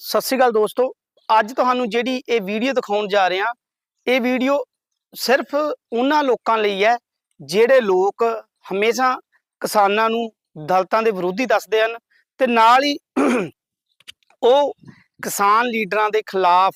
ਸਤਿ ਸ਼੍ਰੀ ਅਕਾਲ ਦੋਸਤੋ। ਅੱਜ ਤੁਹਾਨੂੰ ਜਿਹੜੀ ਇਹ ਵੀਡੀਓ ਦਿਖਾਉਣ ਜਾ ਰਹੇ ਹਾਂ, ਇਹ ਵੀਡੀਓ ਸਿਰਫ ਉਹਨਾਂ ਲੋਕਾਂ ਲਈ ਹੈ ਜਿਹੜੇ ਲੋਕ ਹਮੇਸ਼ਾ ਕਿਸਾਨਾਂ ਨੂੰ ਦਲਤਾਂ ਦੇ ਵਿਰੋਧੀ ਦੱਸਦੇ ਹਨ ਤੇ ਨਾਲ ਹੀ ਉਹ ਕਿਸਾਨ ਲੀਡਰਾਂ ਦੇ ਖਿਲਾਫ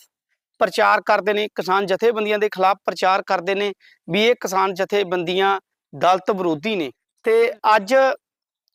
ਪ੍ਰਚਾਰ ਕਰਦੇ ਨੇ, ਕਿਸਾਨ ਜਥੇਬੰਦੀਆਂ ਦੇ ਖਿਲਾਫ ਪ੍ਰਚਾਰ ਕਰਦੇ ਨੇ ਵੀ ਇਹ ਕਿਸਾਨ ਜਥੇਬੰਦੀਆਂ ਦਲਤ ਵਿਰੋਧੀ ਨੇ। ਤੇ ਅੱਜ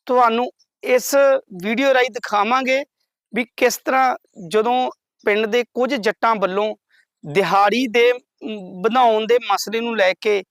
ਤੁਹਾਨੂੰ ਇਸ ਵੀਡੀਓ ਰਾਹੀਂ ਦਿਖਾਵਾਂਗੇ ਵੀ ਕਿਸ ਤਰ੍ਹਾਂ ਜਦੋਂ ਪਿੰਡ ਦੇ ਕੁਝ ਜੱਟਾਂ ਵੱਲੋਂ ਦਿਹਾੜੀ ਦੇ ਵਧਾਉਣ ਦੇ ਮਸਲੇ ਨੂੰ ਲੈ ਕੇ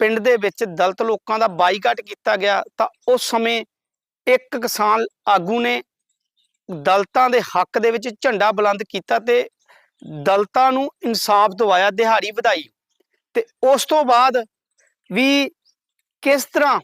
ਪਿੰਡ ਦੇ ਵਿੱਚ ਦਲਤ ਲੋਕਾਂ ਦਾ ਬਾਈਕਾਟ ਕੀਤਾ ਗਿਆ, ਤਾਂ ਉਸ ਸਮੇਂ ਇੱਕ ਕਿਸਾਨ ਆਗੂ ਨੇ ਦਲਤਾਂ ਦੇ ਹੱਕ ਦੇ ਵਿੱਚ ਝੰਡਾ ਬੁਲੰਦ ਕੀਤਾ ਤੇ ਦਲਤਾਂ ਨੂੰ ਇਨਸਾਫ ਦਿਵਾਇਆ, ਦਿਹਾੜੀ ਵਧਾਈ ਤੇ ਉਸ ਤੋਂ ਬਾਅਦ ਵੀ ਕਿਸ ਤਰ੍ਹਾਂ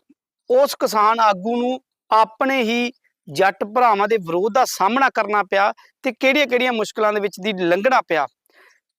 ਉਸ ਕਿਸਾਨ ਆਗੂ ਨੂੰ ਆਪਣੇ ਹੀ ਜੱਟ ਭਰਾਵਾਂ ਦੇ ਵਿਰੋਧ ਦਾ ਸਾਹਮਣਾ ਕਰਨਾ ਪਿਆ ਤੇ ਕਿਹੜੀਆਂ-ਕਿਹੜੀਆਂ ਮੁਸ਼ਕਲਾਂ ਦੇ ਵਿੱਚ ਦੀ ਲੰਘਣਾ ਪਿਆ।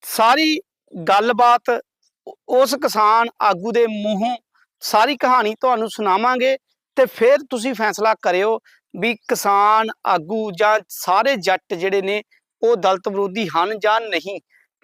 ਸਾਰੀ ਗੱਲਬਾਤ ਉਸ ਕਿਸਾਨ ਆਗੂ ਦੇ ਮੂੰਹੋਂ ਸਾਰੀ ਕਹਾਣੀ ਤੁਹਾਨੂੰ ਸੁਣਾਵਾਂਗੇ ਤੇ ਫਿਰ ਤੁਸੀਂ ਫੈਸਲਾ ਕਰਿਓ ਵੀ ਕਿਸਾਨ ਆਗੂ ਜਾਂ ਸਾਰੇ ਜੱਟ ਜਿਹੜੇ ਨੇ ਉਹ ਦਲਤ ਵਿਰੋਧੀ ਹਨ ਜਾਂ ਨਹੀਂ।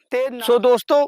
ਤੇ ਸੋ ਦੋਸਤੋ,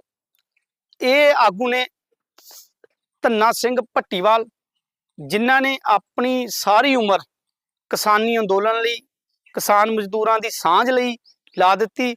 ਇਹ ਆਗੂ ਨੇ ਧੰਨਾ ਸਿੰਘ ਭੱਟੀਵਾਲ, ਜਿਨ੍ਹਾਂ ਨੇ ਆਪਣੀ ਸਾਰੀ ਉਮਰ ਕਿਸਾਨੀ ਅੰਦੋਲਨ ਲਈ ਕਿਸਾਨ ਮਜ਼ਦੂਰਾਂ ਦੀ ਸਾਂਝ ਲਈ ਲਾ ਦਿੱਤੀ।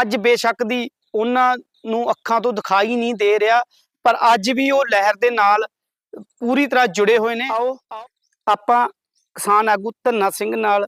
ਅੱਜ ਬੇਸ਼ੱਕ ਦੀ ਉਹਨਾਂ ਨੂੰ ਅੱਖਾਂ ਤੋਂ ਦਿਖਾਈ ਨਹੀਂ ਦੇ ਰਿਹਾ ਪਰ ਅੱਜ ਵੀ ਉਹ ਲਹਿਰ ਦੇ ਨਾਲ ਪੂਰੀ ਤਰ੍ਹਾਂ ਜੁੜੇ ਹੋਏ ਨੇ। ਆਓ। ਆਪਾਂ ਕਿਸਾਨ ਆਗੂ ਧੰਨਾ ਸਿੰਘ ਨਾਲ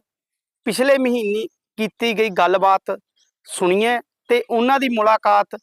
ਪਿਛਲੇ ਮਹੀਨੇ ਕੀਤੀ ਗਈ ਗੱਲਬਾਤ ਸੁਣੀਏ ਤੇ ਉਹਨਾਂ ਦੀ ਮੁਲਾਕਾਤ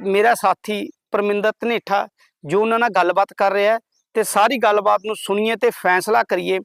ਮੇਰਾ ਸਾਥੀ ਪਰਮਿੰਦਰ ਧਨੇਠਾ ਜੋ ਉਹਨਾਂ ਨਾਲ ਗੱਲਬਾਤ ਕਰ ਰਿਹਾ ਤੇ ਸਾਰੀ ਗੱਲਬਾਤ ਨੂੰ ਸੁਣੀਏ ਤੇ ਫੈਸਲਾ ਕਰੀਏ।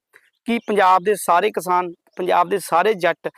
ਕਿ ਪੰਜਾਬ ਦੇ ਸਾਰੇ ਕਿਸਾਨ ਪੰਜਾਬ ਦੇ ਸਾਰੇ ਜੱਟ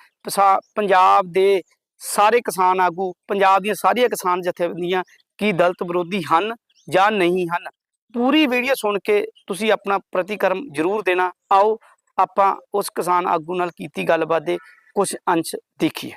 ਪੰਜਾਬ ਦੇ ਸਾਰੇ ਕਿਸਾਨ ਆਗੂ ਪੰਜਾਬ ਦੀਆਂ ਸਾਰੀਆਂ ਕਿਸਾਨ ਜਥੇਬੰਦੀਆਂ ਕੀ ਦਲਿਤ ਵਿਰੋਧੀ ਹਨ ਜਾਂ ਨਹੀਂ ਹਨ? ਪੂਰੀ ਵੀਡੀਓ ਸੁਣ ਕੇ ਤੁਸੀਂ ਆਪਣਾ ਪ੍ਰਤੀਕਰਮ ਜ਼ਰੂਰ ਦੇਣਾ। ਆਓ ਆਪਾਂ ਉਸ ਕਿਸਾਨ ਆਗੂ ਨਾਲ ਕੀਤੀ ਗੱਲਬਾਤ ਦੇ ਕੁਝ ਅੰਸ਼ ਦੇਖੀਏ।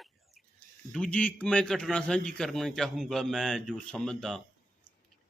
ਦੂਜੀ ਇੱਕ ਮੈਂ ਘਟਨਾ ਸਾਂਝੀ ਕਰਨਾ ਚਾਹੂੰਗਾ ਮੈਂ ਜੋ ਸਮਝਦਾ।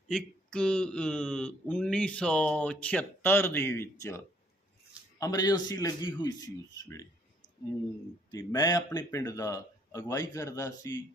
ਇੱਕ ਅ, 1976 ਦੇ ਵਿੱਚ ਐਮਰਜੈਂਸੀ ਲੱਗੀ ਹੋਈ ਸੀ ਉਸ ਵੇਲੇ। ਅਮ, ਤੇ ਮੈਂ ਆਪਣੇ ਪਿੰਡ ਦਾ ਅਗਵਾਈ ਕਰਦਾ ਸੀ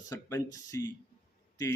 ਸਰਪੰਚ ਸੀ ਤੇ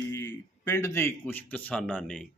ਪਿੰਡ ਦੇ ਕੁਝ ਕਿਸਾਨਾਂ ਨੇ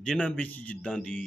ਜਿਨ੍ਹਾਂ ਵਿੱਚ ਜਿੱਦਾਂ ਦੀ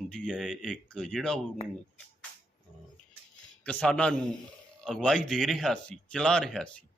ਹੁੰਦੀ ਹੈ ਇੱਕ ਜਿਹੜਾ ਉਹਨੂੰ ਕਿਸਾਨਾਂ ਨੂੰ ਅਗਵਾਈ ਦੇ ਰਿਹਾ ਸੀ ਚਲਾ ਰਿਹਾ ਸੀ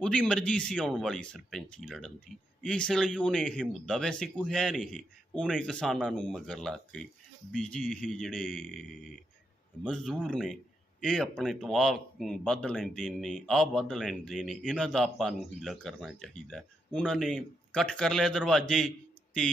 ਉਹਦੀ ਮਰਜ਼ੀ ਸੀ ਆਉਣ ਵਾਲੀ ਸਰਪੰਚੀ ਲੜਨ ਦੀ। ਇਸ ਲਈ ਉਹਨੇ ਇਹ ਮੁੱਦਾ ਵੈਸੇ ਕੋਈ ਹੈ ਨਹੀਂ ਇਹ। ਉਹਨੇ ਕਿਸਾਨਾਂ ਨੂੰ ਮਗਰ ਲਾ ਕੇ ਬੀਜੀ ਇਹ ਜਿਹੜੇ ਮਜ਼ਦੂਰ ਨੇ, ਇਹ ਆਪਣੇ ਤੋਂ ਆਹ ਵੱਧ ਲੈਂਦੇ ਨੇ, ਆਹ ਵੱਧ ਲੈਂਦੇ ਨੇ, ਇਹਨਾਂ ਦਾ ਆਪਾਂ ਨੂੰ ਹੀਲਾ ਕਰਨਾ ਚਾਹੀਦਾ ਉਹਨਾਂ ਨੇ ਇਕੱਠ ਕਰ ਲਿਆ ਦਰਵਾਜ਼ੇ ਤੇ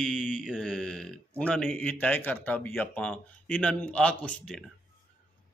ਉਹਨਾਂ ਨੇ ਇਹ ਤੈਅ ਕਰਤਾ ਵੀ ਆਪਾਂ ਇਹਨਾਂ ਨੂੰ ਆਹ ਕੁਛ ਦੇਣਾ।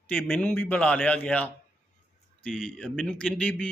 ਤੇ ਮੈਨੂੰ ਵੀ ਬੁਲਾ ਲਿਆ ਗਿਆ ਤੇ ਮੈਨੂੰ ਕਹਿੰਦੇ ਵੀ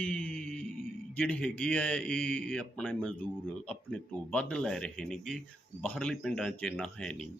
ਜਿਹੜੇ ਹੈਗੇ ਆ, ਇਹ ਆਪਣੇ ਮਜ਼ਦੂਰ ਆਪਣੇ ਤੋਂ ਵੱਧ ਲੈ ਰਹੇ ਨੇਗੇ, ਬਾਹਰਲੇ ਪਿੰਡਾਂ 'ਚ ਇੰਨਾ ਹੈ ਨਹੀਂ।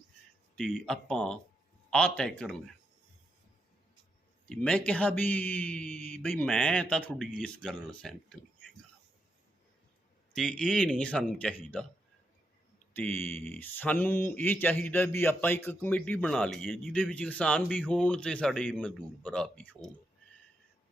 ਤੇ ਆਪਾਂ ਆ ਤੈਅ ਕਰਨਾ ਤੇ ਮੈਂ ਕਿਹਾ ਵੀ, ਬਈ ਮੈਂ ਤਾਂ ਤੁਹਾਡੀ ਇਸ ਗੱਲ ਨਾਲ ਸਹਿਮਤ ਨਹੀਂ ਹੈਗਾ। ਤੇ ਇਹ ਨਹੀਂ ਸਾਨੂੰ ਚਾਹੀਦਾ। ਤੇ ਸਾਨੂੰ ਇਹ ਚਾਹੀਦਾ ਵੀ ਆਪਾਂ ਇੱਕ ਕਮੇਟੀ ਬਣਾ ਲਈਏ, ਜਿਹਦੇ ਵਿੱਚ ਕਿਸਾਨ ਵੀ ਹੋਣ ਤੇ ਸਾਡੇ ਮਜ਼ਦੂਰ ਭਰਾ ਵੀ ਹੋਣ।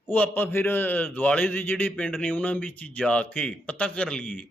ਉਹ ਆਪਾਂ ਫਿਰ ਦੁਆਲੇ ਦੇ ਜਿਹੜੇ ਪਿੰਡ ਨੇ, ਉਹਨਾਂ ਵਿੱਚ ਜਾ ਕੇ ਪਤਾ ਕਰ ਲਈਏ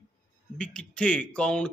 ਵੀ ਕਿੱਥੇ, ਕੌਣ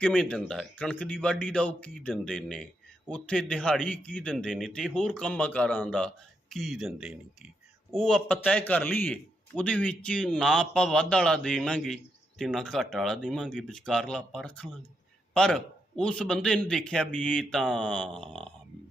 ਕਿਵੇਂ ਦਿੰਦਾ ਕਣਕ ਦੀ ਵਾਢੀ ਦਾ ਉਹ ਕੀ ਦਿੰਦੇ ਨੇ? ਉੱਥੇ ਦਿਹਾੜੀ ਕੀ ਦਿੰਦੇ ਨੇ ਤੇ ਹੋਰ ਕੰਮਾਂ-ਕਾਰਾਂ ਦਾ ਕੀ ਦਿੰਦੇ ਨੇ ਕੀ? ਉਹ ਆਪਾਂ ਤੈਅ ਕਰ ਲਈਏ, ਉਹਦੇ ਵਿੱਚ ਨਾ ਆਪਾਂ ਵੱਧ ਵਾਲਾ ਦੇਵਾਂਗੇ ਤੇ ਨਾ ਘੱਟ ਵਾਲਾ ਦੇਵਾਂਗੇ ਵਿਚਕਾਰਲਾ ਆਪਾਂ ਰੱਖ ਲਾਂਗੇ। ਪਰ ਉਸ ਬੰਦੇ ਨੇ ਦੇਖਿਆ ਵੀ ਇਹ ਤਾਂ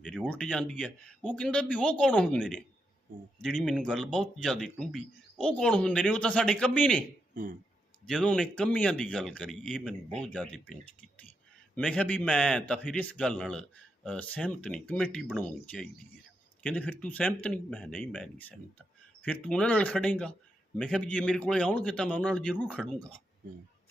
ਮੇਰੇ ਉਲਟ ਜਾਂਦੀ ਹੈ। ਉਹ ਕਹਿੰਦਾ ਵੀ ਉਹ ਕੌਣ ਹੁੰਦੇ ਨੇ? ਜਿਹੜੀ ਮੈਨੂੰ ਗੱਲ ਬਹੁਤ ਜ਼ਿਆਦਾ ਟੁੰਬੀ, ਉਹ ਕੌਣ ਹੁੰਦੇ ਨੇ? ਉਹ ਤਾਂ ਸਾਡੇ ਕੰਮੀ ਨੇ। ਜਦੋਂ ਉਹਨੇ ਕੰਮੀਆਂ ਦੀ ਗੱਲ ਕਰੀ ਇਹ ਮੈਨੂੰ ਬਹੁਤ ਜ਼ਿਆਦਾ ਪਿੰਚ ਕੀਤੀ। ਮੈਂ ਕਿਹਾ ਵੀ ਮੈਂ ਤਾਂ ਫਿਰ ਇਸ ਗੱਲ ਨਾਲ ਸਹਿਮਤ ਨਹੀਂ ਕਮੇਟੀ ਬਣਾਉਣੀ ਚਾਹੀਦੀ ਹੈ। ਕਹਿੰਦੇ ਫਿਰ ਤੂੰ ਸਹਿਮਤ ਨਹੀਂ? ਮੈਂ ਨਹੀਂ ਮੈਂ ਨਹੀਂ ਸਹਿਮਤ। ਫਿਰ ਤੂੰ ਉਹਨਾਂ ਨਾਲ ਖੜੇਂਗਾ। ਮੈਂ ਕਿਹਾ ਵੀ ਜੇ ਮੇਰੇ ਕੋਲੇ ਆਉਣਗੇ ਤਾਂ ਮੈਂ ਉਹਨਾਂ ਨਾਲ ਜ਼ਰੂਰ ਖੜੂੰਗਾ।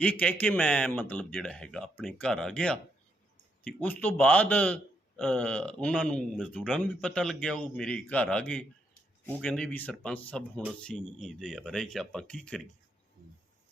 ਇਹ ਕਹਿ ਕੇ ਮੈਂ ਮਤਲਬ ਜਿਹੜਾ ਹੈਗਾ ਆਪਣੇ ਘਰ ਆ ਗਿਆ। ਤੇ ਉਸ ਤੋਂ ਬਾਅਦ ਉਹਨਾਂ ਨੂੰ ਮਜ਼ਦੂਰਾਂ ਨੂੰ ਵੀ ਪਤਾ ਲੱਗਿਆ ਉਹ ਮੇਰੇ ਘਰ ਆ ਗਏ। ਉਹ ਕਹਿੰਦੇ ਵੀ ਸਰਪੰਚ ਸਾਹਿਬ ਹੁਣ ਅਸੀਂ ਇਹਦੇ ਬਾਰੇ ਚ ਆਪਾਂ ਕੀ ਕਰੀਏ?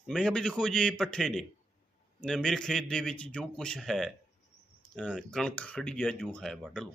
ਮੈਂ ਕਿਹਾ ਵੀ ਦੇਖੋ ਜੀ ਪੱਠੇ ਨੇ। ਮੇਰੇ ਖੇਤ ਦੇ ਵਿੱਚ ਜੋ ਕੁਝ ਹੈ ਕਣਕ ਖੜੀ ਹੈ ਜੋ ਹੈ ਵੱਢ ਲਓ।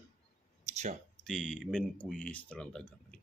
ਅੱਛਾ। ਤੇ ਮੈਨੂੰ ਕੋਈ ਇਸ ਤਰ੍ਹਾਂ ਦਾ ਗੱਲ ਨਹੀਂ।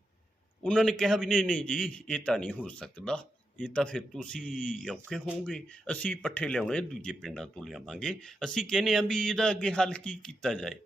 ਉਹਨਾਂ ਨੇ ਕਿਹਾ ਵੀ ਨਹੀਂ ਨਹੀਂ ਜੀ ਇਹ ਤਾਂ ਨਹੀਂ ਹੋ ਸਕਦਾ। ਇਹ ਤਾਂ ਫਿਰ ਤੁਸੀਂ ਔਖੇ ਹੋਵੋਗੇ। ਅਸੀਂ ਪੱਠੇ ਲਿਆਉਣੇ ਦੂਜੇ ਪਿੰਡਾਂ ਤੋਂ ਲਿਆਵਾਂਗੇ। ਅਸੀਂ ਕਹਿੰਦੇ ਆ ਵੀ ਇਹਦਾ ਅੱਗੇ ਹੱਲ ਕੀ ਕੀਤਾ ਜਾਏ।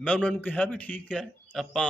ਮੈਂ ਉਹਨਾਂ ਨੂੰ ਕਿਹਾ ਵੀ ਠੀਕ ਹੈ ਆਪਾਂ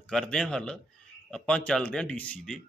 ਕਰਦੇ ਹਾਂ ਹੱਲ। ਆਪਾਂ ਚੱਲਦੇ ਹਾਂ ਡੀਸੀ ਦੇ।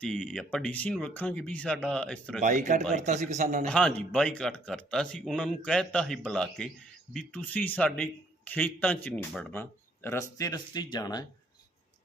ਤੇ ਆਪਾਂ ਡੀਸੀ ਨੂੰ ਰੱਖਾਂਗੇ ਵੀ ਸਾਡਾ ਇਸ ਤਰ੍ਹਾਂ ਬਾਈਕਾਟ ਕਰਤਾ ਸੀ ਕਿਸਾਨਾਂ ਨੇ ਹਾਂਜੀ ਬਾਈਕਾਟ ਕਰਤਾ ਸੀ ਉਹਨਾਂ ਨੂੰ ਕਹਿਤਾ ਸੀ ਬੁਲਾ ਕੇ ਵੀ ਤੁਸੀਂ ਸਾਡੇ ਖੇਤਾਂ 'ਚ ਨਹੀਂ ਵੜਨਾ ਰਸਤੇ ਰਸਤੇ ਜਾਣਾ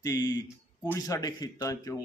ਤੇ ਕੋਈ ਸਾਡੇ ਖੇਤਾਂ 'ਚੋਂ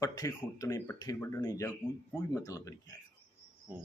ਪੱਠੇ ਖੋਤਣੇ ਪੱਠੇ ਵੱਢਣੇ ਜਾਂ ਕੋਈ ਕੋਈ ਮਤਲਬ ਨਹੀਂ ਹੈ।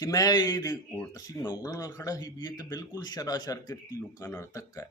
ਤੇ ਮੈਂ ਇਹਦੇ ਉਲਟ ਸੀ ਮੈਂ ਉਹਨਾਂ ਨਾਲ ਖੜਾ ਸੀ ਵੀ ਇਹ ਤਾਂ ਬਿਲਕੁਲ ਸ਼ਰਾਸ਼ਰ ਕਿਰਤੀ ਲੋਕਾਂ ਨਾਲ ਧੱਕਾ ਹੈ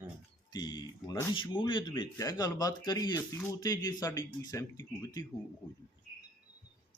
ਹੂੰ। ਤੇ ਉਹਨਾਂ ਦੀ ਸ਼ਮੂਲੀਅਤ ਵਿੱਚ ਹੈ ਗੱਲਬਾਤ ਕਰੀਏ ਅਸੀਂ ਉਹ ਤੇ ਜੇ ਸਾਡੀ ਕੋਈ ਸਹਿਮਤੀ ਹੋਵੇ ਤੇ ਹੋ ਹੋ ਜੂਗੀ।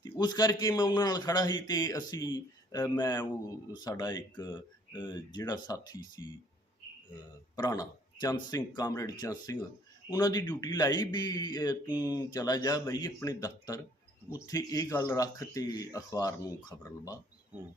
ਤੇ ਉਸ ਕਰਕੇ ਮੈਂ ਉਹਨਾਂ ਨਾਲ ਖੜਾ ਸੀ ਤੇ ਅਸੀਂ ਮੈਂ ਉਹ ਸਾਡਾ ਇੱਕ ਜਿਹੜਾ ਸਾਥੀ ਸੀ ਪੁਰਾਣਾ ਚੰਦ ਸਿੰਘ ਕਾਮਰੇਡ ਚੰਦ ਸਿੰਘ ਉਹਨਾਂ ਦੀ ਡਿਊਟੀ ਲਾਈ ਵੀ ਤੂੰ ਚਲਾ ਜਾ ਬਈ ਆਪਣੇ ਦਫ਼ਤਰ ਉੱਥੇ ਇਹ ਗੱਲ ਰੱਖ ਤੇ ਅਖਬਾਰ ਨੂੰ ਖਬਰ ਲਵਾ। ਹੂੰ।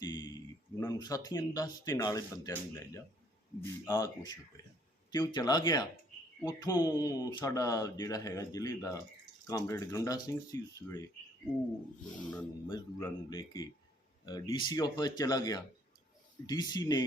ਤੇ ਉਹਨਾਂ ਨੂੰ ਸਾਥੀਆਂ ਨੂੰ ਦੱਸ ਤੇ ਨਾਲੇ ਬੰਦਿਆਂ ਨੂੰ ਲੈ ਜਾ ਵੀ ਆਹ ਕੁਛ ਹੋਇਆ। ਤੇ ਉਹ ਚਲਾ ਗਿਆ। ਉੱਥੋਂ ਸਾਡਾ ਜਿਹੜਾ ਹੈਗਾ ਜ਼ਿਲ੍ਹੇ ਦਾ ਕਾਮਰੇਡ ਗੰਡਾ ਸਿੰਘ ਸੀ ਉਸ ਵੇਲੇ ਉਹ ਉਹਨਾਂ ਨੂੰ ਮਜ਼ਦੂਰਾਂ ਨੂੰ ਲੈ ਕੇ ਡੀਸੀ ਆਫਿਸ ਚਲਾ ਗਿਆ। ਡੀਸੀ ਨੇ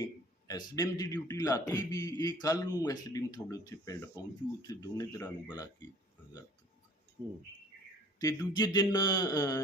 ਐਸਡੀਐਮ ਦੀ ਡਿਊਟੀ ਲਾਤੀ ਵੀ ਇਹ ਕੱਲ ਨੂੰ ਐਸਡੀਐਮ ਤੁਹਾਡੇ ਉੱਥੇ ਪਿੰਡ ਪਹੁੰਚੂ ਉੱਥੇ ਦੋਨੇ ਤਰ੍ਹਾਂ ਨੂੰ ਬੁਲਾ ਕੇ ਗੱਲ ਤੇ ਦੂਜੇ ਦਿਨ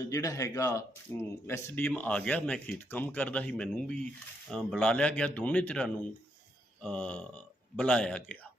ਜਿਹੜਾ ਹੈਗਾ ਐਸਡੀਐਮ ਆ ਗਿਆ। ਮੈਂ ਖੇਤ ਕੰਮ ਕਰਦਾ ਸੀ ਮੈਨੂੰ ਵੀ ਬੁਲਾ ਲਿਆ ਗਿਆ। ਦੋਨੇ ਤਰ੍ਹਾਂ ਨੂੰ ਬੁਲਾਇਆ ਗਿਆ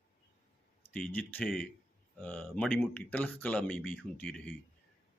ਤੇ ਜਿੱਥੇ ਮਾੜੀ ਮੋਟੀ ਤਲਖ ਕਲਾਮੀ ਵੀ ਹੁੰਦੀ ਰਹੀ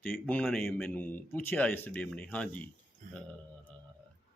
ਤੇ ਉਹਨਾਂ ਨੇ ਮੈਨੂੰ ਪੁੱਛਿਆ ਐਸਡੀਐਮ ਨੇ ਹਾਂ ਜੀ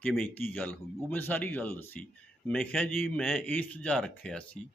ਕਿਵੇਂ ਕੀ ਗੱਲ ਹੋਈ? ਉਹ ਮੈਂ ਸਾਰੀ ਗੱਲ ਦੱਸੀ। ਮੈਂ ਕਿਹਾ ਜੀ ਮੈਂ ਇਹ ਸੁਝਾਅ ਰੱਖਿਆ ਸੀ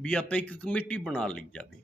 ਵੀ ਆਪਾਂ ਇੱਕ ਕਮੇਟੀ ਬਣਾ ਲਈ ਜਾਵੇ।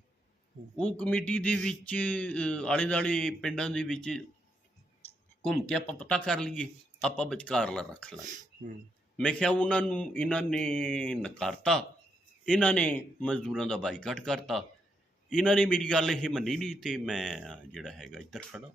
ਉਹ ਕਮੇਟੀ ਦੇ ਵਿੱਚ ਆਲੇ ਦਾਲੇ ਪਿੰਡਾਂ ਦੇ ਵਿੱਚ ਘੁੰਮ ਕੇ ਆਪਾਂ ਪਤਾ ਕਰ ਲਈਏ ਆਪਾਂ ਵਿਚਕਾਰਲਾ ਰੱਖ ਲਾਂਗੇ। ਮੈਂ ਕਿਹਾ ਉਹਨਾਂ ਨੂੰ ਇਹਨਾਂ ਨੇ ਨਕਾਰਤਾ। ਇਹਨਾਂ ਨੇ ਮਜ਼ਦੂਰਾਂ ਦਾ ਬਾਈਕਾਟ ਕਰਤਾ। ਇਹਨਾਂ ਨੇ ਮੇਰੀ ਗੱਲ ਇਹ ਮੰਨੀ ਨਹੀਂ ਤੇ ਮੈਂ ਜਿਹੜਾ ਹੈਗਾ ਇੱਧਰ ਖੜਾ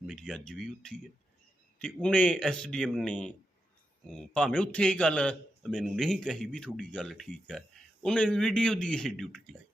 ਮੇਰੀ ਅੱਜ ਵੀ ਉੱਥੀ ਹੈ ਤੇ ਉਹਨੇ ਐਸਡੀਐਮ ਨੇ ਭਾਵੇਂ ਉੱਥੇ ਇਹ ਗੱਲ ਮੈਨੂੰ ਨਹੀਂ ਕਹੀ ਵੀ ਤੁਹਾਡੀ ਗੱਲ ਠੀਕ ਹੈ ਉਹਨੇ ਵੀਡੀਓ ਦੀ ਇਹ ਡਿਊਟੀ ਲਾਈ।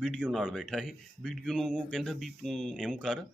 ਵੀਡੀਓ ਨਾਲ ਬੈਠਾ ਸੀ ਵੀਡੀਓ ਨੂੰ ਉਹ ਕਹਿੰਦਾ ਵੀ ਤੂੰ ਐਮ ਕਰ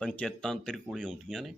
ਪੰਚਾਇਤਾਂ ਤੇਰੇ ਕੋਲੇ ਆਉਂਦੀਆਂ ਨੇ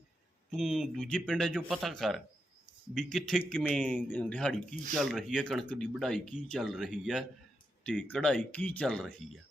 ਤੂੰ ਦੂਜੇ ਪਿੰਡਾਂ 'ਚੋਂ ਪਤਾ ਕਰ ਵੀ ਕਿੱਥੇ ਕਿਵੇਂ ਦਿਹਾੜੀ ਕੀ ਚੱਲ ਰਹੀ ਹੈ ਕਣਕ ਦੀ ਵਢਾਈ ਕੀ ਚੱਲ ਰਹੀ ਹੈ ਤੇ ਕਢਾਈ ਕੀ ਚੱਲ ਰਹੀ ਹੈ।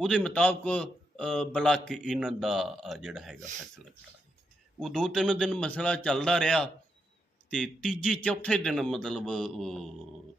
ਉਹਦੇ ਮੁਤਾਬਕ ਅ, ਬੁਲਾ ਕੇ ਇਹਨਾਂ ਦਾ ਜਿਹੜਾ ਹੈਗਾ ਫੈਸਲਾ ਕਰਾ ਉਹ ਦੋ ਤਿੰਨ ਦਿਨ ਮਸਲਾ ਚੱਲਦਾ ਰਿਹਾ ਤੇ ਤੀਜੇ ਚੌਥੇ ਦਿਨ ਮਤਲਬ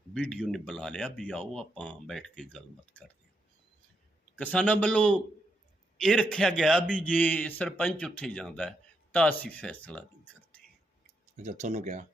ਵੀਡੀਓ ਨੇ ਬੁਲਾ ਲਿਆ ਵੀ ਆਓ ਆਪਾਂ ਬੈਠ ਕੇ ਗੱਲਬਾਤ ਕਰਦੇ ਹਾਂ। ਕਿਸਾਨਾਂ ਵੱਲੋਂ ਇਹ ਰੱਖਿਆ ਗਿਆ ਵੀ ਜੇ ਸਰਪੰਚ ਉੱਥੇ ਜਾਂਦਾ ਤਾਂ ਅਸੀਂ ਫੈਸਲਾ ਨਹੀਂ ਕਰਦੇ ਅੱਛਾ ਤੁਹਾਨੂੰ ਕਿਹਾ?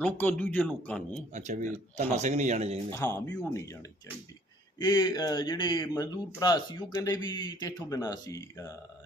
ਲੋਕਾਂ ਦੂਜੇ ਲੋਕਾਂ ਨੂੰ। ਅੱਛਾ ਵੀ ਧੰਨਾ ਸਿੰਘ ਨਹੀਂ ਜਾਣੇ ਚਾਹੀਦੇ। ਹਾਂ ਵੀ ਉਹ ਨਹੀਂ ਜਾਣੇ ਚਾਹੀਦੇ। ਇਹ ਅ, ਜਿਹੜੇ ਮਜ਼ਦੂਰ ਭਰਾ ਸੀ ਉਹ ਕਹਿੰਦੇ ਵੀ ਤੇਥੋਂ ਬਿਨਾਂ ਸੀ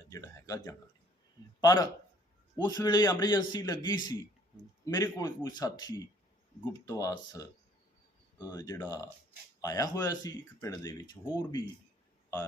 ਜਿਹੜਾ ਹੈਗਾ ਜਾਣਾ ਨਹੀਂ। ਪਰ ਉਸ ਵੇਲੇ ਐਮਰਜੈਂਸੀ ਲੱਗੀ ਸੀ। ਮੇਰੇ ਕੋਲ ਕੋਈ ਸਾਥੀ ਗੁਪਤਵਾਸ ਅ, ਜਿਹੜਾ ਆਇਆ ਹੋਇਆ ਸੀ ਇੱਕ ਪਿੰਡ ਦੇ ਵਿੱਚ ਹੋਰ ਵੀ ਅ,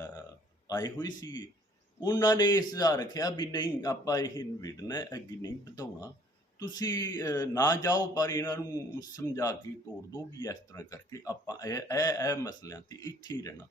ਆਏ ਹੋਏ ਸੀ ਉਹਨਾਂ ਨੇ ਇਸ ਦਾ ਰੱਖਿਆ ਵੀ ਨਹੀਂ ਆਪਾਂ ਇਹ ਨਿਬੇੜਨਾ ਹੈ, ਅੱਗੇ ਨਹੀਂ ਵਧਾਉਣਾ। ਤੁਸੀਂ ਨਾ ਜਾਓ, ਪਰ ਇਹਨਾਂ ਨੂੰ ਸਮਝਾ ਕੇ ਤੋੜ ਦਿਓ ਵੀ ਇਸ ਤਰ੍ਹਾਂ ਕਰਕੇ ਆਪਾਂ ਇਹ ਇਹ ਇਹ ਮਸਲਿਆਂ ਤੇ ਇੱਥੇ ਹੀ ਰਹਿਣਾ।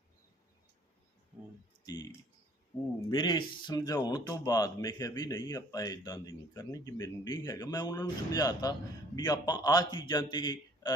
ਤੇ ਉਹ ਮੇਰੇ ਸਮਝਾਉਣ ਤੋਂ ਬਾਅਦ ਮੈਂ ਕਿਹਾ ਵੀ ਨਹੀਂ, ਆਪਾਂ ਇਦਾਂ ਦੀ ਨਹੀਂ ਕਰਨੀ, ਜੇ ਮੈਨੂੰ ਨਹੀਂ ਹੈਗਾ, ਮੈਂ ਉਹਨਾਂ ਨੂੰ ਸਮਝਾਤਾ ਵੀ ਆਪਾਂ ਆਹ ਚੀਜ਼ਾਂ ਤੇ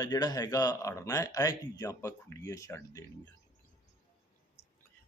ਜਿਹੜਾ ਹੈਗਾ ਅੜਨਾ ਹੈ, ਇਹ ਚੀਜ਼ਾਂ ਆਪਾਂ ਖੁੱਲੀਆਂ ਛੱਡ ਦੇਣੀਆਂ।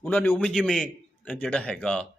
ਉਹਨਾਂ ਨੇ ਉਵੇਂ ਜਿਵੇਂ ਜਿਹੜਾ ਹੈਗਾ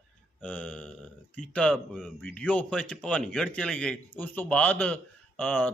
ਕੀਤਾ ਵੀਡੀਓ ਵਿੱਚ ਭਵਾਨੀਗੜ੍ਹ ਚਲੇ ਗਏ। ਉਸ ਤੋਂ ਬਾਅਦ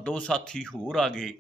ਦੋ ਸਾਥੀ ਹੋਰ ਆ ਗਏ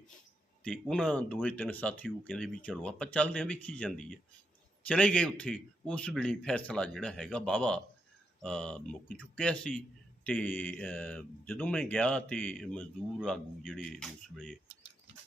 ਤੇ ਉਹਨਾਂ ਦੋਏ ਤਿੰਨ ਸਾਥੀ ਉਹ ਕਹਿੰਦੇ ਵੀ ਚਲੋ ਆਪਾਂ ਚੱਲਦੇ ਹਾਂ, ਵੇਖੀ ਜਾਂਦੀ ਹੈ। ਚਲੇ ਗਏ ਉੱਥੇ। ਉਸ ਵੇਲੇ ਫੈਸਲਾ ਜਿਹੜਾ ਹੈਗਾ ਬਾਵਾ ਮੁੱਕ ਚੁੱਕਿਆ ਸੀ ਤੇ ਜਦੋਂ ਮੈਂ ਗਿਆ ਤੇ ਮਜ਼ਦੂਰ ਆਗੂ ਜਿਹੜੇ ਉਸ ਵੇਲੇ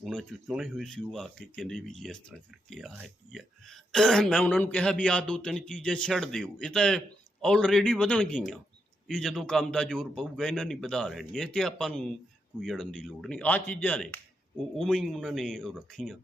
ਉਹਨਾਂ ਚੋਂ ਚੁਣੇ ਹੋਏ ਸੀ, ਉਹ ਆ ਕੇ ਕਹਿੰਦੇ ਵੀ ਜੀ ਇਸ ਤਰ੍ਹਾਂ ਕਰਕੇ ਆ ਹੈ ਕੀ ਹੈ ਮੈਂ ਉਹਨਾਂ ਨੂੰ ਕਿਹਾ ਵੀ ਆਹ ਦੋ ਤਿੰਨ ਚੀਜ਼ਾਂ ਛੱਡ ਦਿਓ। ਇਹ ਤਾਂ ਆਲਰੇਡੀ ਵਧਣ ਗਈਆਂ। ਇਹ ਜਦੋਂ ਕੰਮ ਦਾ ਜ਼ੋਰ ਪਊਗਾ, ਇਹਨਾਂ ਨੇ ਵਧਾ ਲੈਣੀ ਹੈ। ਤੇ ਆਪਾਂ ਨੂੰ ਕੋਈ ਅੜਨ ਦੀ ਲੋੜ ਨਹੀਂ। ਆਹ ਚੀਜ਼ਾਂ ਨੇ, ਉਹ ਉਵੇਂ ਹੀ ਉਹਨਾਂ ਨੇ ਰੱਖੀਆਂ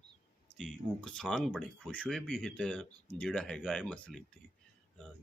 ਤੇ ਉਹ ਕਿਸਾਨ ਬੜੇ ਖੁਸ਼ ਹੋਏ ਵੀ ਇਹ ਤਾਂ ਜਿਹੜਾ ਹੈਗਾ ਇਹ ਮਸਲੇ ਤੇ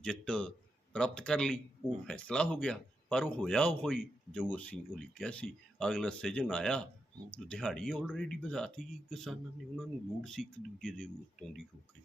ਜਿੱਤ ਪ੍ਰਾਪਤ ਕਰ ਲਈ। ਉਹ ਫੈਸਲਾ ਹੋ ਗਿਆ, ਪਰ ਉਹ ਹੋਇਆ ਉਹ ਹੀ, ਜੋ ਅਸੀਂ ਉਹ ਲਿਖਿਆ ਸੀ। ਅਗਲਾ ਸੀਜ਼ਨ ਆਇਆ, ਦਿਹਾੜੀ ਆਲਰੇਡੀ ਵਧਾਤੀ ਕਿਸਾਨਾਂ ਨੇ। ਉਹਨਾਂ ਨੂੰ ਲੋੜ ਸੀ ਇੱਕ ਦੂਜੇ ਦੇ ਉੱਤੋਂ ਦੀ ਹੋ ਕੇ।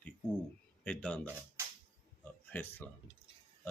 ਤੇ ਉਹ ਇਦਾਂ ਦਾ ਫੈਸਲਾ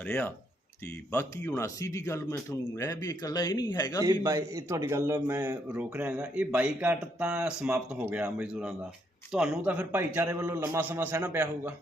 ਰਿਹਾ ਤੇ ਬਾਕੀ 79 ਦੀ ਗੱਲ ਮੈਂ ਤੁਹਾਨੂੰ ਇਹ ਵੀ ਇਕੱਲਾ ਇਹ ਨਹੀਂ ਹੈਗਾ ਇਹ ਵੀ ਬਾਈ ਇਹ ਤੁਹਾਡੀ ਗੱਲ ਮੈਂ ਰੋਕ ਰਿਹਾ ਹਾਂਗਾ। ਇਹ ਬਾਈਕਾਟ ਤਾਂ ਸਮਾਪਤ ਹੋ ਗਿਆ ਮਜ਼ਦੂਰਾਂ ਦਾ। ਤੁਹਾਨੂੰ ਤਾਂ ਫਿਰ ਭਾਈਚਾਰੇ ਵੱਲੋਂ ਲੰਮਾ ਸਮਾਂ ਸਹਿਣਾ ਪਿਆ ਹੋਊਗਾ।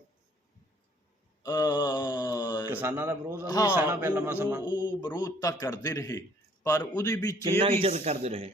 ਅ, ਕਿਸਾਨਾਂ ਦਾ ਵਿਰੋਧ ਹਾਂ ਸਹਿਣਾ ਪਿਆ ਲੰਮਾ ਸਮਾਂ। ਉਹ ਵਿਰੋਧ ਤਾਂ ਕਰਦੇ ਰਹੇ ਪਰ ਉਹਦੇ ਵਿੱਚ ਇਹ ਵੀ ਚਿਰ ਕਰਦੇ ਰਹੇ?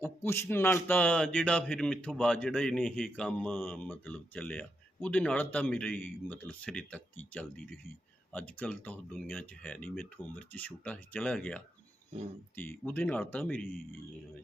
ਉਹ ਕੁਛ ਨਾਲ ਤਾਂ ਜਿਹੜਾ ਫਿਰ ਮਿੱਥੋਂ ਬਾਅਦ ਜਿਹੜਾ ਇਹਨੇ ਇਹ ਕੰਮ ਮਤਲਬ ਚੱਲਿਆ। ਉਹਦੇ ਨਾਲ ਤਾਂ ਮੇਰੀ ਮਤਲਬ ਸਿਰੇ ਤੱਕ ਹੀ ਚੱਲਦੀ ਰਹੀ। ਅੱਜ ਕੱਲ ਤਾਂ ਉਹ ਦੁਨੀਆ 'ਚ ਹੈ ਨਹੀਂ ਮੇਥੋਂ ਉਮਰ 'ਚ ਛੋਟਾ ਹੀ ਚਲਾ ਗਿਆ। ਤੇ ਉਹਦੇ ਨਾਲ ਤਾਂ ਮੇਰੀ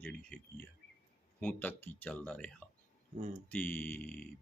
ਜਿਹੜੀ ਹੈਗੀ ਆ ਹੁਣ ਤੱਕ ਹੀ ਚੱਲਦਾ ਰਿਹਾ। ਤੇ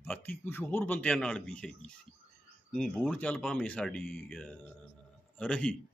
ਬਾਕੀ ਕੁਝ ਹੋਰ ਬੰਦਿਆਂ ਨਾਲ ਵੀ ਹੈਗੀ ਸੀ। ਊਂ ਬੋਲ ਚੱਲ ਭਾਵੇਂ ਸਾਡੀ ਰਹੀ।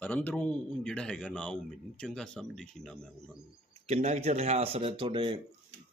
ਪਰ ਅੰਦਰੋਂ ਜਿਹੜਾ ਹੈਗਾ ਨਾ ਉਹ ਮੈਨੂੰ ਚੰਗਾ ਸਮਝਦੇ ਸੀ ਨਾ ਮੈਂ ਉਹਨਾਂ ਨੂੰ। ਕਿੰਨਾ ਕੁ ਚਿਰ ਰਿਹਾ ਅਸਰ ਤੁਹਾਡੇ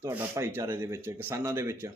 ਤੁਹਾਡਾ ਭਾਈਚਾਰੇ ਦੇ ਵਿੱਚ ਕਿਸਾਨਾਂ ਦੇ ਵਿੱਚ?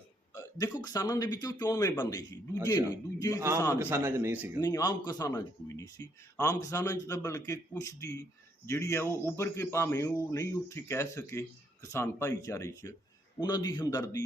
ਦੇਖੋ ਕਿਸਾਨਾਂ ਦੇ ਵਿੱਚੋਂ ਚੋਣਵੇਂ ਬੰਦੇ ਸੀ ਦੂਜੇ। ਨਹੀਂ ਦੂਜੇ ਕਿਸਾਨ ਕਿਸਾਨਾਂ 'ਚ ਨਹੀਂ ਸੀਗਾ। ਨਹੀਂ ਆਮ ਕਿਸਾਨਾਂ 'ਚ ਕੋਈ ਨਹੀਂ ਸੀ। ਆਮ ਕਿਸਾਨਾਂ 'ਚ ਤਾਂ ਬਲਕਿ ਕੁਛ ਦੀ ਜਿਹੜੀ ਹੈ ਉਹ ਉੱਭਰ ਕੇ ਭਾਵੇਂ ਉਹ ਨਹੀਂ ਉੱਥੇ ਕਹਿ ਸਕੇ ਕਿਸਾਨ ਭਾਈਚਾਰੇ 'ਚ। ਉਹਨਾਂ ਦੀ ਹਮਦਰਦੀ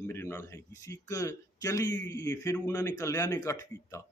ਮੇਰੇ ਨਾਲ ਹੈਗੀ ਸੀ। ਇੱਕ ਚਲੀ ਫਿਰ ਉਹਨਾਂ ਨੇ ਕੱਲਿਆਂ ਨੇ ਇਕੱਠ ਕੀਤਾ।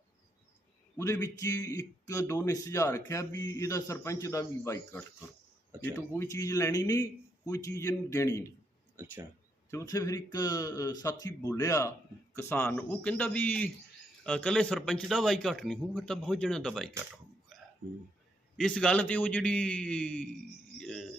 ਉਹਦੇ ਵਿੱਚ ਹੀ ਇੱਕ ਦੋ ਨੇ ਸੁਝਾਅ ਰੱਖਿਆ ਵੀ ਇਹਦਾ ਸਰਪੰਚ ਦਾ ਵੀ ਬਾਈਕਾਟ ਕਰੋ। ਇਹ ਤੋਂ ਕੋਈ ਚੀਜ਼ ਲੈਣੀ ਨਹੀਂ ਕੋਈ ਚੀਜ਼ ਇਹਨੂੰ ਦੇਣੀ ਨਹੀਂ। ਅੱਛਾ। ਤੇ ਉੱਥੇ ਫਿਰ ਇੱਕ ਸਾਥੀ ਬੋਲਿਆ ਕਿਸਾਨ ਉਹ ਕਹਿੰਦਾ ਵੀ ਅ, ਇਕੱਲੇ ਸਰਪੰਚ ਦਾ ਬਾਈਕਾਟ ਨਹੀਂ ਹੋਊ ਫਿਰ ਤਾਂ ਬਹੁਤ ਜਣਿਆਂ ਦਾ ਬਾਈਕਾਟ ਹੋਊਗਾ। ਇਸ ਗੱਲ ਤੇ ਉਹ ਜਿਹੜੀ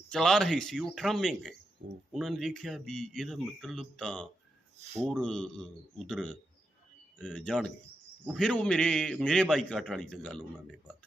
ਚਲਾ ਰਹੀ ਸੀ ਉਹ ਠਰਾਮੇ ਗਏ। ਉਹਨਾਂ ਨੇ ਦੇਖਿਆ ਵੀ ਇਹਦਾ ਮਤਲਬ ਤਾਂ ਹੋਰ ਉਧਰ ਜਾਣਗੇ। ਉਹ ਫਿਰ ਉਹ ਮੇਰੇ ਮੇਰੇ ਬਾਈਕਾਟ ਵਾਲੀ ਤੇ ਗੱਲ ਉਹਨਾਂ ਨੇ ਬਾਤ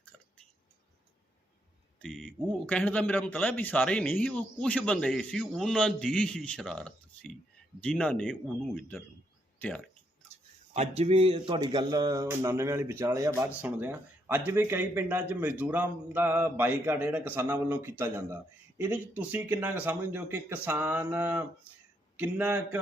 ਤੇ ਉਹ ਕਹਿਣ ਦਾ ਮੇਰਾ ਮਤਲਬ ਵੀ ਸਾਰੇ ਨਹੀਂ, ਉਹ ਕੁਝ ਬੰਦੇ ਸੀ, ਉਹਨਾਂ ਦੀ ਹੀ ਸ਼ਰਾਰਤ ਸੀ, ਜਿਨ੍ਹਾਂ ਨੇ ਉਹਨੂੰ ਇੱਧਰ ਨੂੰ ਤਿਆਰ ਕੀਤਾ। ਅੱਜ ਵੀ ਤੁਹਾਡੀ ਗੱਲ 99 ਵਾਲੀ ਵਿਚਾਲੇ ਆ, ਬਾਅਦ 'ਚ ਸੁਣਦੇ ਆ। ਅੱਜ ਵੀ ਕਈ ਪਿੰਡਾਂ 'ਚ ਮਜ਼ਦੂਰਾਂ ਦਾ ਬਾਈਕਾਟ ਜਿਹੜਾ ਕਿਸਾਨਾਂ ਵੱਲੋਂ ਕੀਤਾ ਜਾਂਦਾ। ਇਹਦੇ 'ਚ ਤੁਸੀਂ ਕਿੰਨਾ ਕੁ ਸਮਝਦੇ ਹੋ ਕਿ ਕਿਸਾਨ ਕਿੰਨਾ ਕੁ,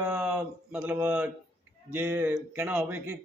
ਮਤਲਬ ਜੇ ਕਹਿਣਾ ਹੋਵੇ ਕਿ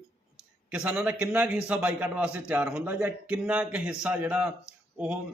ਕਿਸਾਨਾਂ ਦਾ ਕਿੰਨਾ ਕੁ ਹਿੱਸਾ ਬਾਈਕਾਟ ਵਾਸਤੇ ਤਿਆਰ ਹੁੰਦਾ ਜਾਂ ਕਿੰਨਾ ਕੁ ਹਿੱਸਾ ਜਿਹੜਾ ਉਹ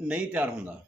ਨਹੀਂ ਤਿਆਰ ਹੁੰਦਾ।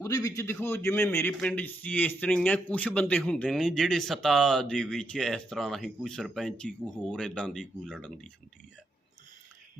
ਉਹਦੇ ਵਿੱਚ ਦੇਖੋ, ਜਿਵੇਂ ਮੇਰੇ ਪਿੰਡ 'ਚ ਸੀ ਇਸ ਤਰ੍ਹਾਂ ਹੀ ਹੈ ਕੁਝ ਬੰਦੇ ਹੁੰਦੇ ਨੇ ਜਿਹੜੇ ਸਤਾ ਦੇ ਵਿੱਚ ਇਸ ਤਰ੍ਹਾਂ ਨਹੀਂ ਕੋਈ ਸਰਪੰਚੀ, ਕੋਈ ਹੋਰ ਇਦਾਂ ਦੀ ਕੋਈ ਲੜਨ ਦੀ ਹੁੰਦੀ ਹੈ।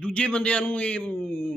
ਦੂਜੇ ਬੰਦਿਆਂ ਨੂੰ ਇਹ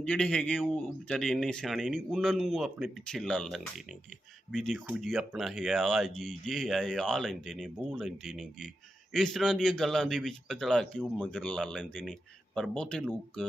ਜਿਹੜੇ ਹੈਗੇ ਉਹ ਵਿਚਾਰੇ ਇੰਨੇ ਸਿਆਣੇ ਨਹੀਂ, ਉਹਨਾਂ ਨੂੰ ਉਹ ਆਪਣੇ ਪਿੱਛੇ ਲੜ ਲੈਂਦੇ ਨੇਗੇ। ਵੀ ਦੇਖੋ ਜੀ, ਆਪਣਾ ਇਹ ਆ ਜੀ, ਜੇ ਆਏ ਆ ਲੈਂਦੇ ਨੇ ਬੋ ਲੈਂਦੇ ਨੇਗੇ। ਇਸ ਤਰ੍ਹਾਂ ਦੀਆਂ ਗੱਲਾਂ ਦੇ ਵਿੱਚ ਪਤਲਾ ਕੇ ਉਹ ਮਗਰ ਲਾ ਲੈਂਦੇ ਨੇ, ਪਰ ਬਹੁਤੇ ਲੋਕ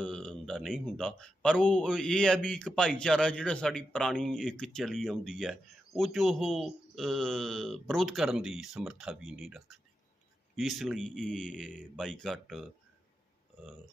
ਦਾ ਨਹੀਂ ਹੁੰਦਾ। ਪਰ ਉਹ ਇਹ ਹੈ ਵੀ ਇੱਕ ਭਾਈਚਾਰਾ ਜਿਹੜਾ ਸਾਡੀ ਪੁਰਾਣੀ ਇੱਕ ਚਲੀ ਆਉਂਦੀ ਹੈ, ਉਹ 'ਚ ਉਹ ਵਿਰੋਧ ਕਰਨ ਦੀ ਸਮਰੱਥਾ ਵੀ ਨਹੀਂ ਰੱਖਦੇ। ਇਸ ਲਈ ਇਹ ਬਾਈਕਾਟ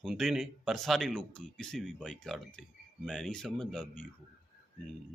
ਹੁੰਦੇ ਨੇ, ਪਰ ਸਾਰੇ ਲੋਕ ਕਿਸੇ ਵੀ ਬਾਈਕਾਟ ਦੇ ਮੈਂ ਨਹੀਂ ਸਮਝਦਾ ਵੀ ਉਹ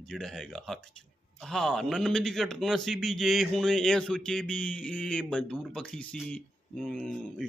ਜਿਹੜਾ ਹੈਗਾ ਹੱਕ 'ਚ ਹਾਂ 99 ਦੀ ਘਟਨਾ ਸੀ ਵੀ ਜੇ ਹੁਣ ਇਹ ਸੋਚੇ ਵੀ ਇਹ ਮਜ਼ਦੂਰ ਪੱਖੀ ਸੀ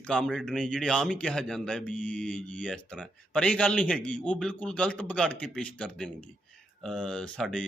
ਕਾਮਰੇਡ ਨੇ ਜਿਹੜੇ ਆਮ ਹੀ ਕਿਹਾ ਜਾਂਦਾ ਵੀ ਜੀ ਇਸ ਤਰ੍ਹਾਂ। ਪਰ ਇਹ ਗੱਲ ਨਹੀਂ ਹੈਗੀ, ਉਹ ਬਿਲਕੁਲ ਗਲਤ ਵਿਗਾੜ ਕੇ ਪੇਸ਼ ਕਰ ਦੇਣਗੇ ਸਾਡੇ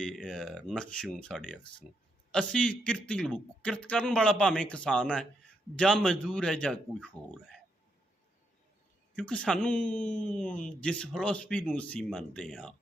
ਨਕਸ਼ ਨੂੰ, ਸਾਡੇ ਅਕਸ ਨੂੰ। ਅਸੀਂ ਕਿਰਤੀ ਲੋਕ ਕਿਰਤ ਕਰਨ ਵਾਲਾ ਭਾਵੇਂ ਕਿਸਾਨ ਹੈ, ਜਾਂ ਮਜ਼ਦੂਰ ਹੈ, ਜਾਂ ਕੋਈ ਹੋਰ ਹੈ। ਕਿਉਂਕਿ ਸਾਨੂੰ ਜਿਸ ਫਿਲਾਸਫੀ ਨੂੰ ਅਸੀਂ ਮੰਨਦੇ ਹਾਂ,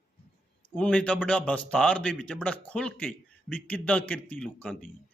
ਉਹਨੇ ਤਾਂ ਬੜਾ ਵਿਸਤਾਰ ਦੇ ਵਿੱਚ, ਬੜਾ ਖੁੱਲ ਕੇ ਵੀ ਕਿੱਦਾਂ ਕਿਰਤੀ ਲੋਕਾਂ ਦੀ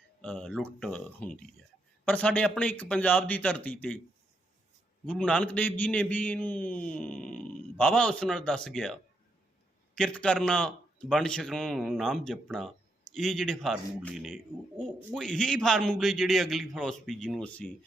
ਲੁੱਟ ਹੁੰਦੀ ਹੈ। ਪਰ ਸਾਡੇ ਆਪਣੇ ਇੱਕ ਪੰਜਾਬ ਦੀ ਧਰਤੀ ਤੇ ਗੁਰੂ ਨਾਨਕ ਦੇਵ ਜੀ ਨੇ ਵੀ ਇਹਨੂੰ ਬਾਬਾ ਉਸ ਨਾਲ ਦੱਸ ਗਿਆ, ਕਿਰਤ ਕਰਨਾ, ਵੰਡ ਛਕਣਾ, ਨਾਮ ਜਪਣਾ, ਇਹ ਜਿਹੜੇ ਫਾਰਮੂਲੇ ਨੇ, ਉਹ, ਉਹ- ਇਹੀ ਫਾਰਮੂਲੇ ਜਿਹੜੇ ਅਗਲੀ ਫਿਲਾਸਫੀ ਜਿਹਨੂੰ ਅਸੀਂ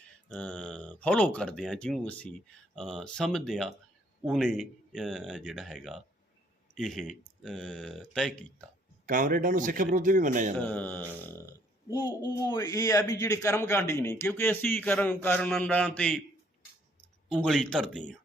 ਫੋਲੋ ਕਰਦੇ ਹਾਂ, ਜਿਹਨੂੰ ਅਸੀਂ ਸਮਝਦੇ ਆ ਉਹਨੇ ਜਿਹੜਾ ਹੈਗਾ, ਇਹ ਤੈਅ ਕੀਤਾ। ਕਾਮਰੇਡਾਂ ਨੂੰ ਸਿੱਖ ਵਿਰੋਧੀ ਵੀ ਮੰਨਿਆ ਜਾਂਦਾ। ਉਹ ਉਹ ਇਹ ਹੈ ਵੀ ਜਿਹੜੇ ਕਰਮਕਾਂਡੀ ਨੇ ਕਿਉਂਕਿ ਅਸੀਂ ਕਰਮ ਕਰਨਾਂ ਤੇ ਉਂਗਲੀ ਧਰਦੇ ਹਾਂ।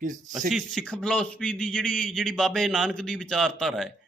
ਕਿ ਅਸੀਂ ਸਿੱਖ ਸਿੱਖ ਫਿਲਾਸਫੀ ਦੀ ਜਿਹੜੀ ਜਿਹੜੀ ਬਾਬੇ ਨਾਨਕ ਦੀ ਵਿਚਾਰਧਾਰਾ ਹੈ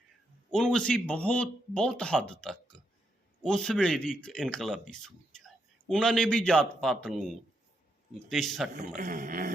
ਉਹਨੂੰ ਅਸੀਂ ਬਹੁਤ ਬਹੁਤ ਹੱਦ ਤੱਕ ਉਸ ਵੇਲੇ ਦੀ ਇੱਕ ਇਨਕਲਾਬੀ ਸੋਚ ਹੈ। ਉਹਨਾਂ ਨੇ ਵੀ ਜਾਤ ਪਾਤ ਨੂੰ ਤੇ ਸੱਟ ਮਾਰੀ।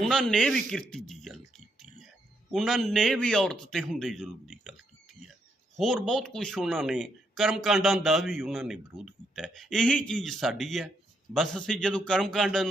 ਉਹਨਾਂ ਨੇ ਵੀ ਕਿਰਤੀ ਦੀ ਗੱਲ ਕੀਤੀ ਹੈ। ਉਹਨਾਂ ਨੇ ਵੀ ਔਰਤ ਤੇ ਹੁੰਦੇ ਜ਼ੁਲਮ ਦੀ ਗੱਲ ਕੀਤੀ ਹੋਰ ਬਹੁਤ ਕੁਝ ਉਹਨਾਂ ਨੇ, ਕਰਮਕਾਂਡਾਂ ਦਾ ਵੀ ਉਹਨਾਂ ਨੇ ਵਿਰੋਧ ਕੀਤਾ ਇਹੀ ਚੀਜ਼ ਸਾਡੀ ਹੈ। ਬਸ ਅਸੀਂ ਜਦੋਂ ਕਰਮਕਾਂਡਾਂ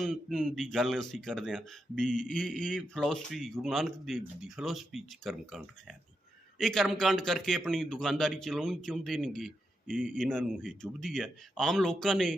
ਦੀ ਗੱਲ ਅਸੀਂ ਕਰਦੇ ਹਾਂ ਵੀ ਇਹ ਇਹ ਫਿਲਾਸਫੀ ਗੁਰੂ ਨਾਨਕ ਦੇਵ ਜੀ ਦੀ ਫਿਲਾਸਫੀ ਚ ਕਰਮਕਾਂਡ ਹੈ ਨਹੀਂ। ਇਹ ਕਰਮਕਾਂਡ ਕਰਕੇ ਆਪਣੀ ਦੁਕਾਨਦਾਰੀ ਚਲਾਉਣੀ ਚਾਹੁੰਦੇ ਨੇਗੇ। ਇਹ ਇਹਨਾਂ ਨੂੰ ਇਹ ਚੁਭਦੀ ਹੈ। ਆਮ ਲੋਕਾਂ ਨੇ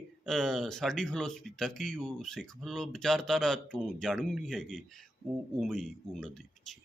ਸਾਡੀ ਫਿਲਾਸਫੀ ਤਾਂ ਕਿ ਉਹ ਸਿੱਖ ਵੱਲੋਂ ਵਿਚਾਰਧਾਰਾ ਤੋਂ ਜਾਣੂ ਨਹੀਂ ਹੈਗੇ। ਉਹ ਉਵੇਂ ਹੀ ਉਹਨਾਂ ਦੇ ਪਿੱਛੇ।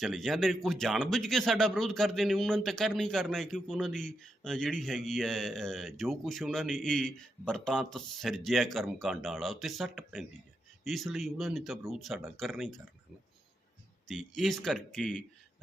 ਚਲੇ ਜਾਂਦੇ ਨੇ ਕੁਝ ਜਾਣਬੁੱਝ ਕੇ ਸਾਡਾ ਵਿਰੋਧ ਕਰਦੇ ਨੇ ਉਹਨਾਂ ਨੇ ਤਾਂ ਕਰਨਾ ਹੀ ਕਰਨਾ ਕਿਉਂਕਿ ਉਹਨਾਂ ਦੀ ਜਿਹੜੀ ਹੈਗੀ ਹੈ ਜੋ ਕੁਝ ਉਹਨਾਂ ਨੇ ਇਹ ਵਰਤਾਂਤ ਸਿਰਜਿਆ ਕਰਮਕਾਂਡਾਂ ਵਾਲਾ ਉੱਤੇ ਸੱਟ ਪੈਂਦੀ ਹੈ। ਇਸ ਲਈ ਉਹਨਾਂ ਨੇ ਤਾਂ ਵਿਰੋਧ ਸਾਡਾ ਕਰਨਾ ਹੀ ਕਰਨਾ ਨਾ। ਤੇ ਇਸ ਕਰਕੇ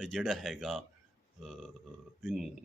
ਜਿਹੜਾ ਹੈਗਾ ਇਹਨੂੰ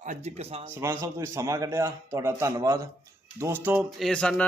ਅੱਜ ਕਿਸਾਨ ਸਰਪੰਚ ਸਾਹਿਬ ਤੁਸੀਂ ਸਮਾਂ ਕੱਢਿਆ ਤੁਹਾਡਾ ਧੰਨਵਾਦ। ਦੋਸਤੋ ਇਹ ਸਨ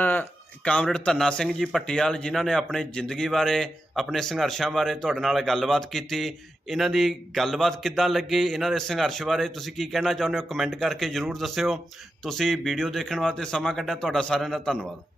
ਕਾਮਰੇਡ ਧੰਨਾ ਸਿੰਘ ਜੀ ਪੱਟੀਵਾਲ ਜਿਨ੍ਹਾਂ ਨੇ ਆਪਣੇ ਜ਼ਿੰਦਗੀ ਬਾਰੇ, ਆਪਣੇ ਸੰਘਰਸ਼ਾਂ ਬਾਰੇ ਤੁਹਾਡੇ ਨਾਲ ਗੱਲਬਾਤ ਕੀਤੀ। ਇਹਨਾਂ ਦੀ ਗੱਲਬਾਤ ਕਿੱਦਾਂ ਲੱਗੀ? ਇਹਨਾਂ ਦੇ ਸੰਘਰਸ਼ ਬਾਰੇ ਤੁਸੀਂ ਕੀ ਕਹਿਣਾ ਚਾਹੁੰਦੇ ਹੋ? ਕਮੈਂਟ ਕਰਕੇ ਜਰੂਰ ਦੱਸਿਓ। ਤੁਸੀਂ ਵੀਡੀਓ ਦੇਖਣ ਵਾਸਤੇ ਸਮਾਂ ਕੱਢਿਆ, ਤੁਹਾਡਾ ਸਾਰਿਆਂ ਦਾ ਧੰਨਵਾਦ।